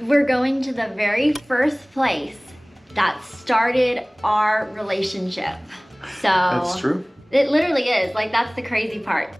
We're going to the very first place that started our relationship. So That's true. It literally is. Like that's the crazy part.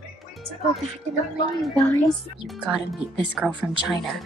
to go back in LA, you guys. You've gotta meet this girl from China.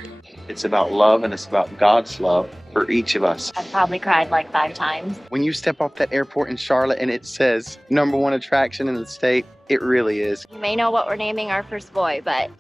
It's about love and it's about God's love for each of us. I've probably cried like five times. When you step off that airport in Charlotte and it says number one attraction in the state, it really is. You may know what we're naming our first boy, but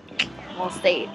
we'll see.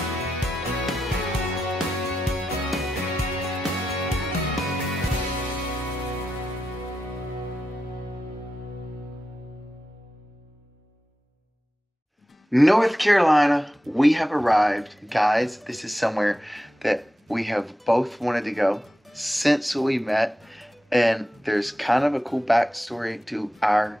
North Carolina, we have arrived. Guys, this is somewhere that we have both wanted to go since we met. And there's kind of a cool backstory to our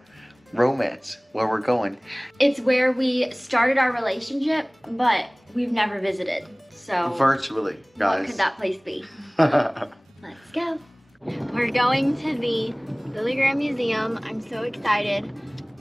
romance, where we're going. It's where we started our relationship, but we've never visited. So Virtually, guys. what could that place be? Let's go. We're going to the Billy Graham Museum. I'm so excited.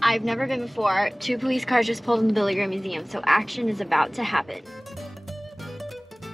I've never been before. Two police cars just pulled in the Billy Graham Museum, so action is about to happen.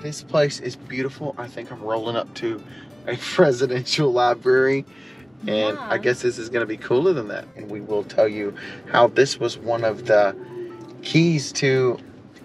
this place is beautiful. I think I'm rolling up to a presidential library. And I guess this is going to be cooler than that. And we will tell you how this was one of the keys to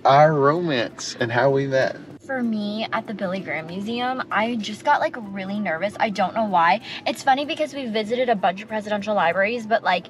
our romance and how we met. For me, at the Billy Graham Museum, I just got like really nervous. I don't know why. It's funny because we visited a bunch of presidential libraries, but like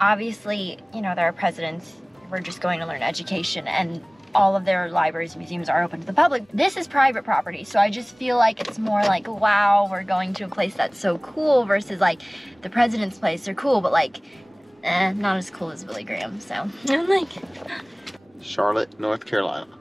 obviously, you know, there are presidents. We're just going to learn education and all of their libraries and museums are open to the public. This is private property, so I just feel like it's more like, wow, we're going to a place that's so cool versus like the president's place. They're cool, but like, eh, not as cool as Billy Graham. So I'm like, Charlotte, North Carolina.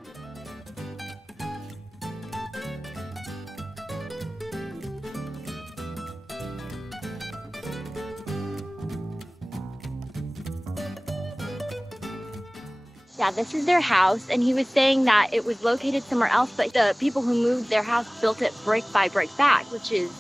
Yeah, this is their house, and he was saying that it was located somewhere else, but the people who moved their house built it brick by brick back, which is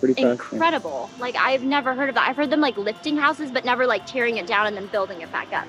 Pretty incredible. Like I've never heard of that. I've heard them like lifting houses, but never like tearing it down and then building it back up.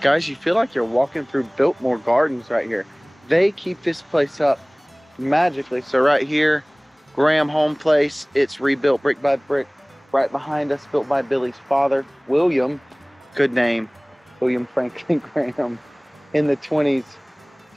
Guys, you feel like you're walking through Biltmore Gardens right here. They keep this place up magically. So right here, Graham Home Place, it's rebuilt brick by brick. Right behind us, built by Billy's father, William, good name, William Franklin Graham, in the 20s,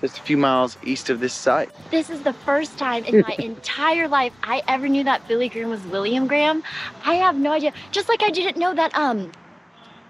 just a few miles east of this site. This is the first time in my entire life I ever knew that Billy Graham was William Graham. I have no idea. Just like I didn't know that um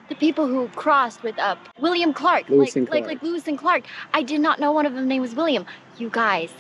the people who crossed with uh William Clark, Lewis like and like like Lewis and Clark. I did not know one of them name was William. You guys,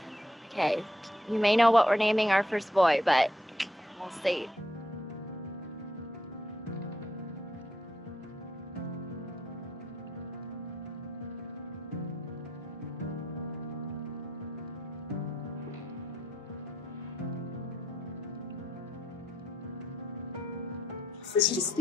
okay, you may know what we're naming our first boy, but we'll see.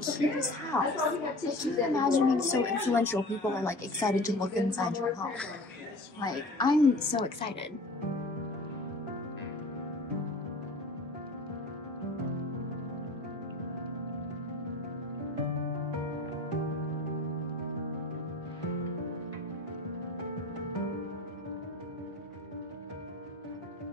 This is just the cutest house. Like, can you imagine being so influential? People are like excited to look inside your home. Like, I'm so excited.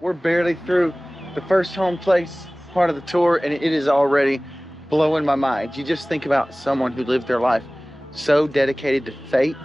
We're barely through the first home place part of the tour, and it is already blowing my mind. You just think about someone who lived their life so dedicated to faith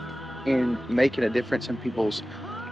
in making a difference in people's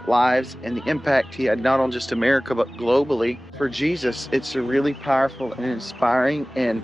lives and the impact he had not on just America but globally for Jesus. It's a really powerful and inspiring, and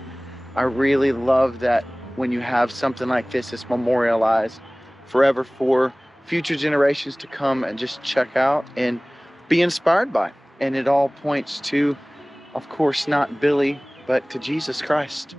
I really love that when you have something like this, it's memorialized forever for future generations to come and just check out and be inspired by. And it all points to, of course, not Billy, but to Jesus Christ.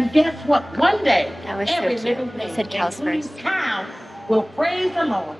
And guess what? One day, That was so every cute. living They thing, said cows including first. cows, will praise the Lord.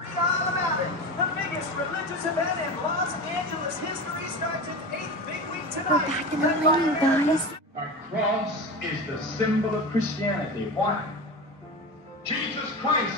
Read all about it. The biggest religious event in Los Angeles history starts its eighth big week tonight. We're back in the lane, guys. A cross is the symbol of Christianity. Why? Jesus Christ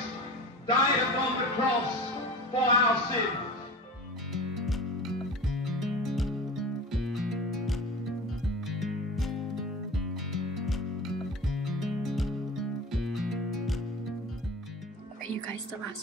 died upon the cross for our sins.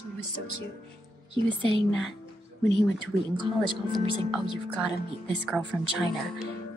Guys, the last one was so cute. He was saying that when he went to Wheaton College, all of them were saying, Oh, you've got to meet this girl from China.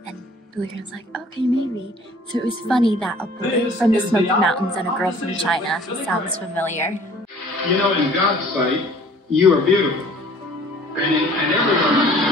And Billy Graham's like, Okay, maybe. So it was funny that a boy from the Smoky Mountains and a girl from China sounds familiar. You know, in God's sight, you are beautiful. And, and everyone.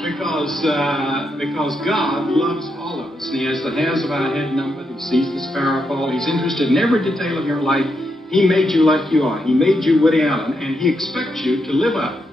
Because, uh, because God loves all of us. And He has the hairs of our head numbered. He sees the sparrow fall. He's interested in every detail of your life. He made you like you are. He made you Woody Allen. And He expects you to live up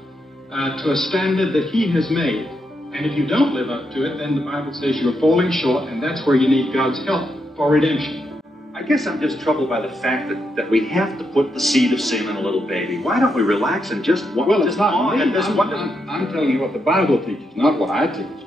uh, to a standard that He has made. And if you don't live up to it, then the Bible says you're falling short, and that's where you need God's help for redemption. I guess I'm just troubled by the fact that, that we have to put the seed of sin in a little baby. Why don't we relax and just Well, just it's not on me. I'm, I'm, I'm telling you what the Bible teaches, not what I teach.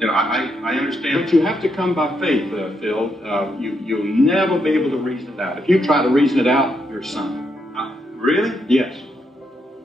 You know I, I I understand But you have to come by faith, uh, Phil. Uh, you, you'll never be able to reason it out. If you try to reason it out, you're sunk. uh, really? Yes.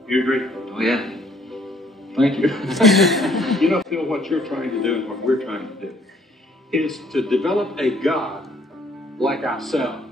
You agree? Oh yeah. Thank you. you know, Phil, what you're trying to do and what we're trying to do is to develop a God like ourselves.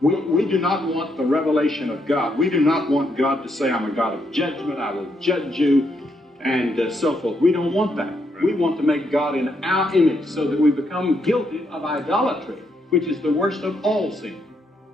We, we do not want the revelation of God. We do not want God to say, I'm a God of judgment, I will judge you, and uh, so forth. We don't want that. We want to make God in our image so that we become guilty of idolatry, which is the worst of all sin.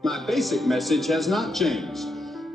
My basic message has not changed.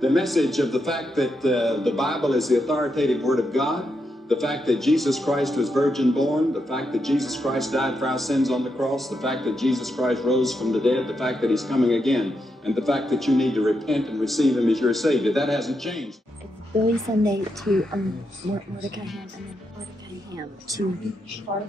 The message of the fact that uh, the Bible is the authoritative Word of God, the fact that Jesus Christ was virgin born, the fact that Jesus Christ died for our sins on the cross, the fact that Jesus Christ rose from the dead, the fact that He's coming again, and the fact that you need to repent and receive Him as your Savior. That hasn't changed. It's Billy Sunday to um, Mordecai Ham, and then Mordecai Ham to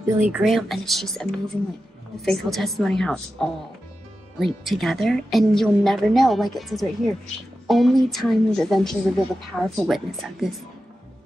Billy Graham, and it's just amazing, like the faithful testimony, how it's all linked together, and you'll never know. Like it says right here, only time would eventually reveal the powerful witness of this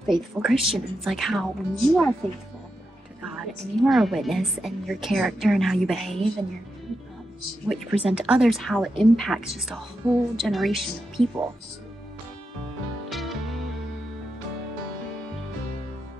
faithful Christian. It's like how when you are faithful to God and you are a witness, and your character and how you behave and your um, what you present to others, how it impacts just a whole generation of people.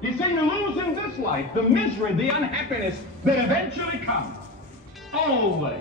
You see, you lose in this life the misery, the unhappiness that eventually comes. Only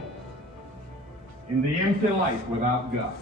in the empty life without God.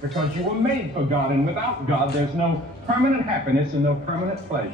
Because you were made for God, and without God, there's no permanent happiness and no permanent pleasure.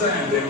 standing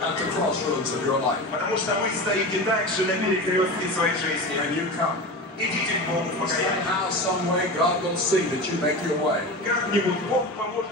at the crossroads of your life. Потому что мы стоите дальше на перекрестке своей жизни. And you come. Идите к Богу в покаянии. Somehow, some way, God will see that you make your way. Как-нибудь Бог поможет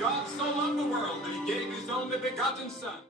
God so loved the world that he gave his only begotten Son.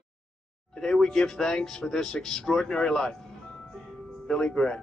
Today we give thanks for this extraordinary life. Billy Graham,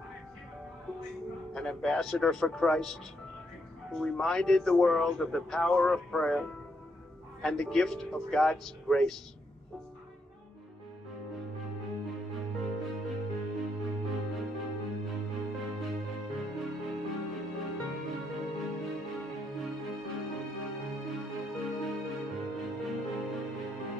an ambassador for Christ who reminded the world of the power of prayer and the gift of God's grace.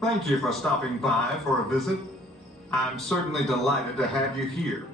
Thank you for stopping by for a visit. I'm certainly delighted to have you here.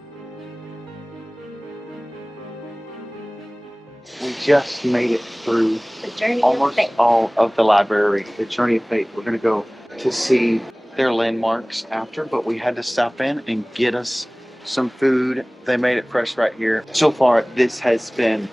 We just made it through The journey almost of faith. all of the library, the Journey of Faith. We're going to go to see their landmarks after, but we had to stop in and get us some food. They made it fresh right here. So far, this has been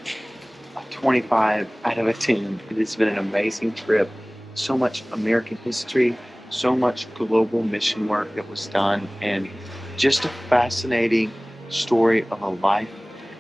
a 25 out of a 10. It has been an amazing trip. So much American history, so much global mission work that was done, and just a fascinating story of a life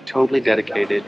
totally dedicated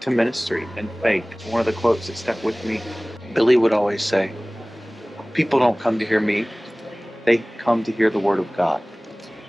to ministry and faith. One of the quotes that stuck with me, Billy would always say, People don't come to hear me, they come to hear the word of God.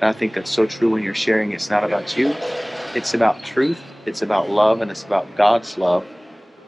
And I think that's so true when you're sharing. It's not about you, it's about truth, it's about love, and it's about God's love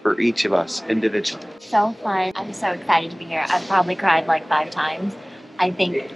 for each of us individually. So fun. I'm so excited to be here. I've probably cried like five times. I think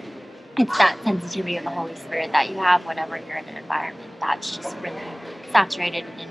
it's that sensitivity of the Holy Spirit that you have whenever you're in an environment that's just really saturated in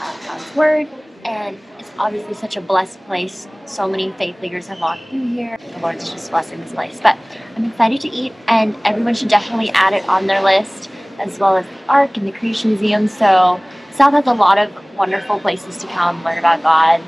uh, God's Word. And it's obviously such a blessed place. So many faith leaders have walked through here. The Lord's just blessing this place. But I'm excited to eat, and everyone should definitely add it on their list, as well as the Ark and the Creation Museum. So South has a lot of wonderful places to come learn about God.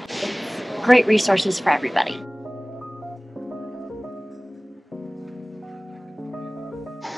Great resources for everybody.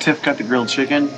Tiff got the grilled chicken.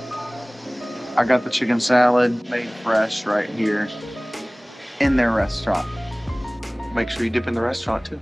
I got the chicken salad made fresh right here in their restaurant. Make sure you dip in the restaurant too.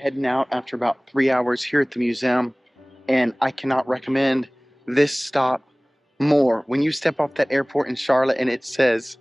Heading out after about three hours here at the museum, and I cannot recommend this stop more. When you step off that airport in Charlotte and it says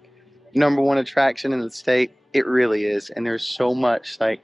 number one attraction in the state, it really is. And there's so much like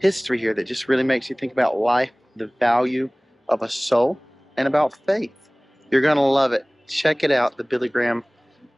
history here that just really makes you think about life, the value of a soul, and about faith. You're gonna love it. Check it out, the Billy Graham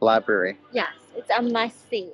Library. Yes, it's a must see.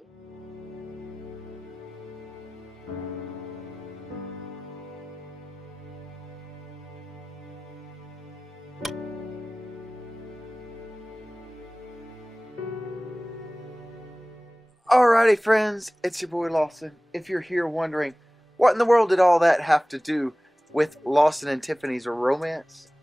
Alrighty, friends, it's your boy Lawson. If you're here wondering, what in the world did all that have to do with Lawson and Tiffany's romance?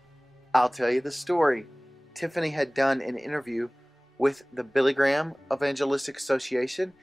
I'll tell you the story. Tiffany had done an interview with the Billy Graham Evangelistic Association,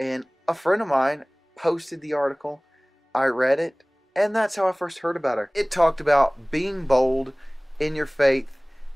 and a friend of mine posted the article. I read it, and that's how I first heard about her. It talked about being bold in your faith,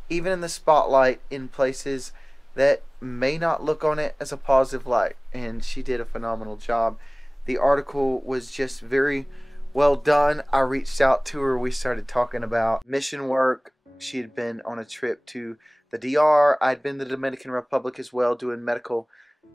even in the spotlight, in places that may not look on it as a positive light. And she did a phenomenal job. The article was just very well done. I reached out to her. We started talking about mission work. She had been on a trip to the DR. I'd been to the Dominican Republic as well doing medical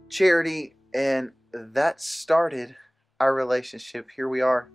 charity. And that started our relationship. Here we are,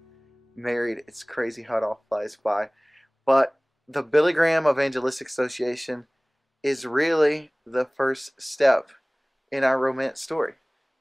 married. It's crazy how it all flies by. But the Billy Graham Evangelistic Association is really the first step in our romance story.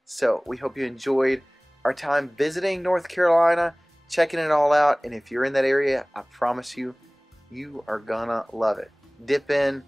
So we hope you enjoyed our time visiting North Carolina, checking it all out. And if you're in that area, I promise you, you are gonna love it. Dip in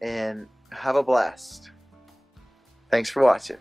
and have a blast. Thanks for watching.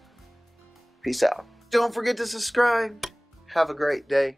Peace out. Don't forget to subscribe. Have a great day.